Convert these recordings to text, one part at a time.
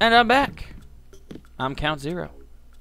And I'm back. I'm Count Zero.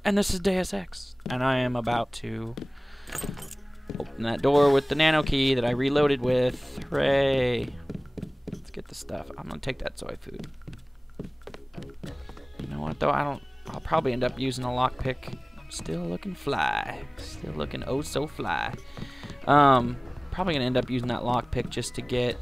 And this is Deus Ex. And I am about to open that door with the nano key that I reloaded with. Hooray. Let's get the stuff. I'm going to take that soy food. You know what, though? I don't... I'll probably end up using a lockpick. Still looking fly. Still looking oh so fly. Um, probably going to end up using that lockpick just to get...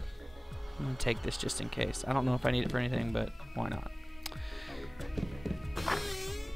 I'm going to take this just in case. I don't know if I need it for anything, but why not?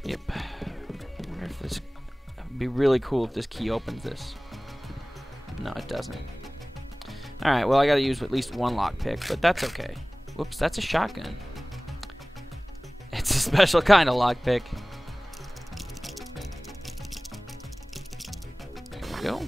Yep. I wonder if this would be really cool if this key opens this. No, it doesn't. Alright, well I gotta use at least one lockpick, but that's okay. Whoops, that's a shotgun. It's a special kind of lockpick. There we go.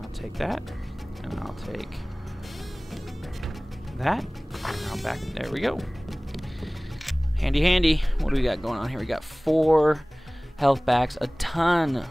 I'll take that. And I'll take that. Now back, there we go. Handy, handy. What do we got going on here? We got four health packs, a ton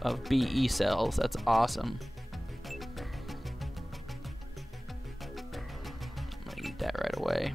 of BE cells. That's awesome. I'm gonna eat that right away.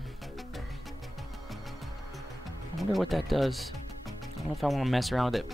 I wonder what that does. I don't know if I want to mess around with it.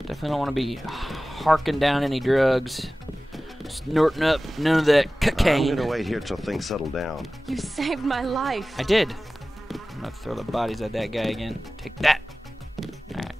Definitely don't want to be harking down any drugs. Snorting up none of that cocaine. I'm gonna wait here till things settle down. You saved my life. I did. I'm gonna throw the bodies at that guy again. Take that. Alright.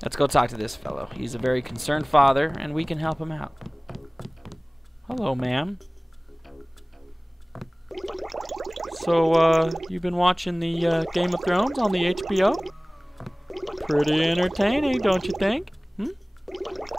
Let's go talk to this fellow. He's a very concerned father, and we can help him out. Hello, ma'am. So, uh, you've been watching the uh, Game of Thrones on the HBO? Pretty entertaining, don't you think?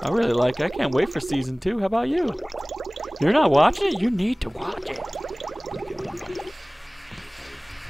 I really like it. I can't wait for season two. How about you? You're not watching it? You need to watch it.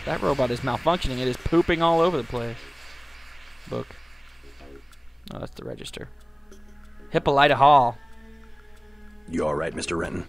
That robot is malfunctioning. It is pooping all over the place. Book. Oh, that's the register. Hippolyta Hall. You all right, Mr. Renton?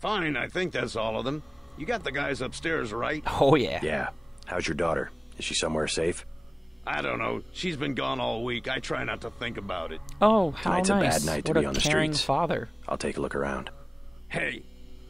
Fine, I think that's all of them. You got the guys upstairs, right? Oh, yeah. Yeah. How's your daughter? Is she somewhere safe? I don't know. She's been gone all week. I try not to think about it. Oh, how Tonight's a nice. bad night to what be a on the caring streets. father. I'll take a look around. Hey,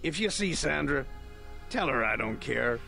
if you see Sandra, tell her I don't care.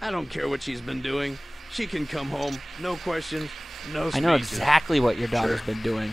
I don't care what she's been doing. She can come home, no questions, no I know speeches. exactly what your daughter's Sure. been doing.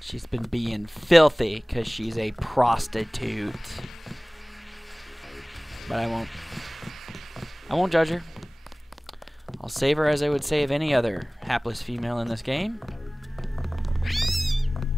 She's been being filthy because she's a prostitute. But I won't. I won't judge her. I'll save her as I would save any other hapless female in this game.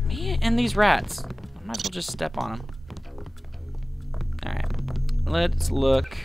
Me and these rats. I might as well just step on them. Alright. Let's look.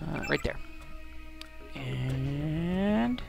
Uh, right there. And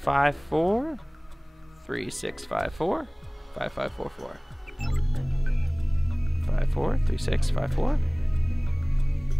five four three six five four five five four four five four three six five four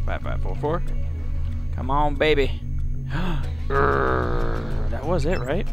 five five four four. Come on, baby. That was it, right?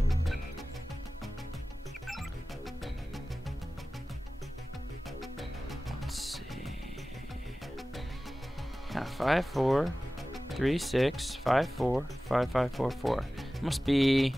Let's see. Yeah, five four three six five four five five four four. Must be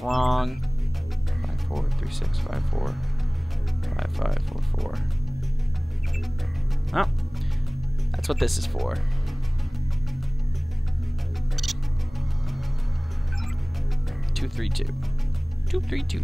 wrong. Five four three six five four five five four four. That's what this is for. Two three two. Two three two.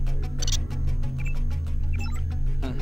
Hmm.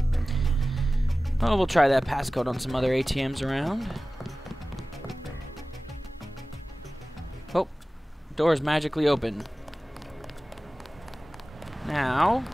Oh, we'll try that passcode on some other ATMs around. Oh, door's magically open. Now,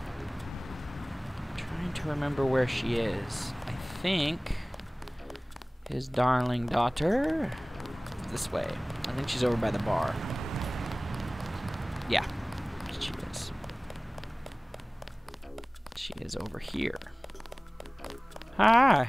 I'm trying to remember where she is. I think his darling daughter this way. I think she's over by the bar. Yeah, she is. She is over here. Hi.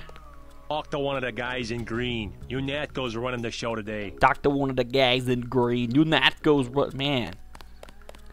Talk to one of the guys in green. UNATCO's running the show today. Doctor, one of the guys in green. You that goes what man?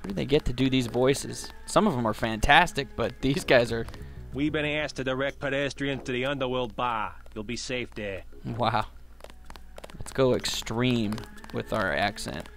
Who do they get to do these voices? Some of them are fantastic, but these guys are We've been asked to direct pedestrians to the Underworld Bar. You'll be safe there. wow. Let's go extreme with our accent.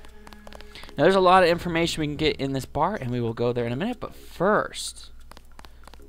Now, there's a lot of information we can get in this bar, and we will go there in a minute. But first,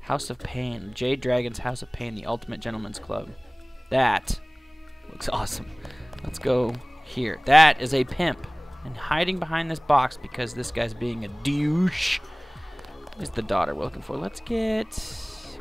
House of Pain. Jade Dragon's House of Pain, the Ultimate Gentleman's Club. That looks awesome. Let's go here. That is a pimp. And hiding behind this box because this guy's being a douche is the daughter we're looking for. Let's get...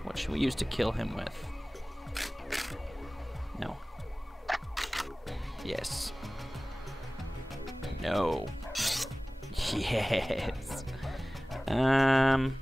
What should we use to kill him with? No. Yes. No. Yes. Um.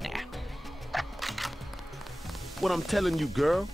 Nah. What I'm telling you, girl,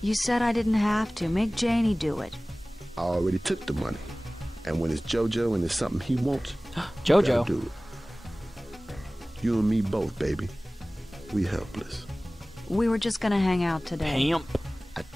You said I didn't have to. Make Janie do it. I already took the money. And when it's JoJo and it's something he wants, Jojo. do it. You and me both, baby. We helpless. We were just gonna hang out today. Pimp.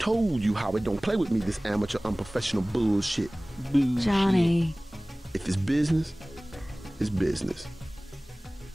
I told you how it don't play with me, this amateur, unprofessional bullshit. bullshit. Johnny. If it's business, it's business.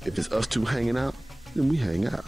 If it's us two hanging out, then we hang out.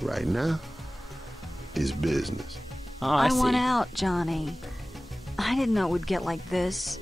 Right now, it's business. Oh, I, I, see. want out, Johnny. I didn't know it would get like this.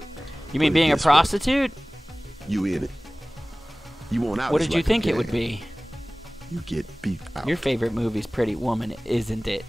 You mean Well, being a guess what? prostitute? You in it. You want out. What did you like a think it would be? You get beat out. Your favorite movie's Pretty Woman, isn't it?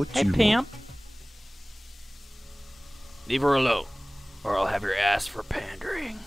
What Hey, you pimp. want? Leave her alone, or I'll have your ass for pandering.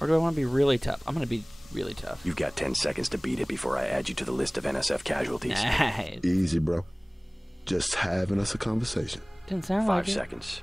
Or do I want to be really tough? I'm gonna be really tough. You've got 10 seconds to beat it before I add you to the list of NSF casualties. Nice. Easy, bro. Just having us a conversation. Didn't sound Five like it. seconds.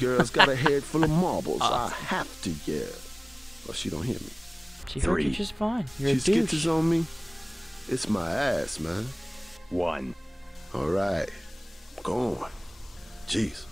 Girl's got a head full of marbles. I have to yell. Or she don't hear me. She heard you Three. just fine. You're she a douche. sketches on me. It's my ass, man. One. All right. Go on. Jesus.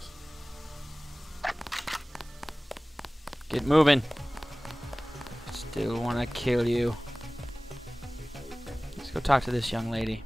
Get moving. Still want to kill you. Let's go talk to this young lady.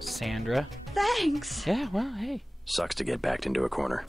Sandra. Thanks. Yeah, well, hey. Sucks to get backed into a corner.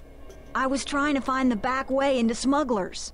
I was trying to find the back way into smugglers.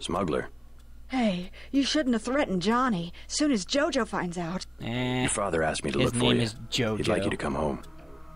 Smuggler. Hey, you shouldn't have threatened Johnny. Soon as Jojo finds out. Eh. Your father asked me to look for you. His name you. is Jojo. He'd like you to come home.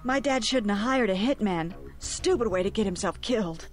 My dad shouldn't have hired a hitman. Stupid way to get himself killed.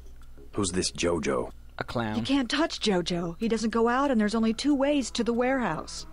Who's this Jojo? A clown. You can't touch Jojo. He doesn't go out, and there's only two ways to the warehouse.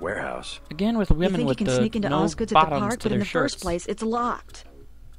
Warehouse. Again with You women think you can the sneak into no Osgood's at the park, but in the shirts. first place, it's locked.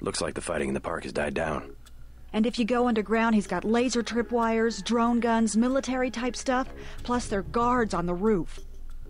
Looks like the fighting in the park has died down. And if you go underground, he's got laser tripwires, drone guns, military type stuff, plus there are guards on the roof.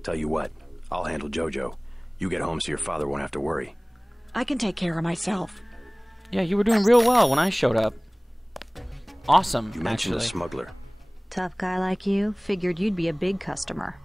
Tell you what, I'll handle Jojo. You get home so your father won't have to worry. I can take care of myself. Yeah, you were doing real well when I showed up. Awesome, You mentioned actually. a smuggler. Tough guy like you, figured you'd be a big customer.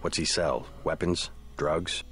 What's he sell? Weapons? Drugs?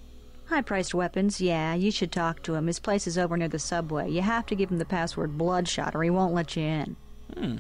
High priced weapons, yeah, you should talk to him. His place is over near the subway. You have to give him the password Bloodshot or he won't let you in. Hmm.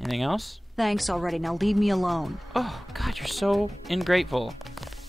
Anything else? Thanks already, now leave me alone. Oh, God, you're so ingrateful.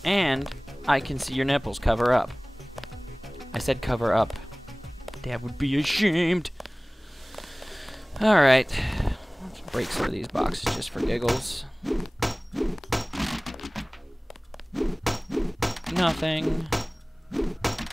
And I can see your nipples. Cover up. I said cover up. Dad would be ashamed. Alright. Let's break some of these boxes just for giggles. Nothing.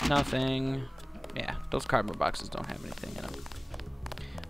Nothing. Yeah, those cardboard boxes don't have anything in them.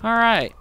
Alright.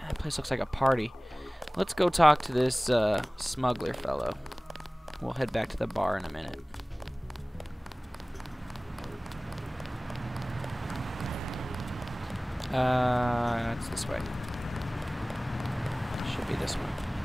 That place looks like a party. Let's go talk to this uh, smuggler fellow. We'll head back to the bar in a minute. Uh, it's this way. Should be this one.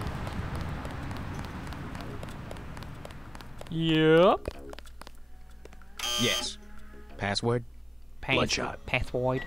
Yep. Yes. Password? Pass- Bloodshot. Password.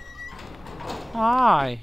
Hi.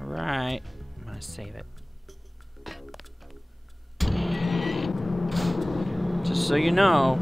Alright. I'm gonna save it. Just so you know.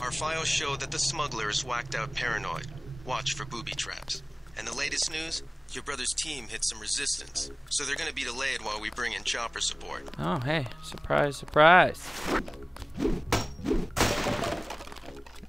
Our files show that the smugglers whacked out paranoid. Watch for booby traps. And the latest news? Your brother's team hit some resistance, so they're gonna be delayed while we bring in chopper support. Oh, hey. Surprise, surprise.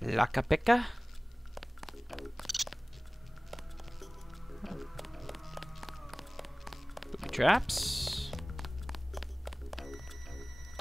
Lacapeka? Booby traps.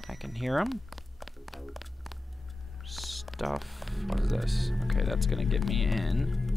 I can hear them. Stuff. What is this? Okay, that's gonna get me in.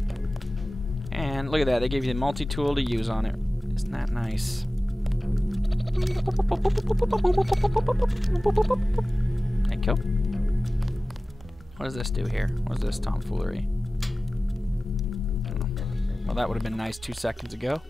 And look at that, they gave you the multi-tool to use on it. Isn't that nice? Thank you. What does this do here? What is this tomfoolery? Well, that would have been nice two seconds ago.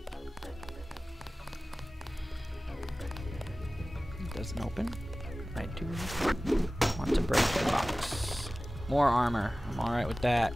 It doesn't open. I do want to break the box. More armor. I'm alright with that.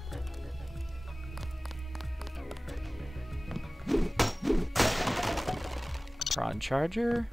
Prod charger.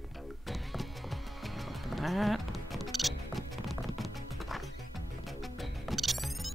Open that.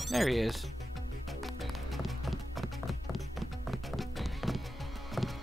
There he is.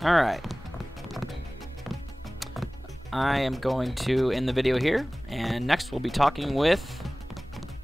Alright. I am going to end the video here, and next we'll be talking with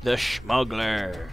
the Schmuggler.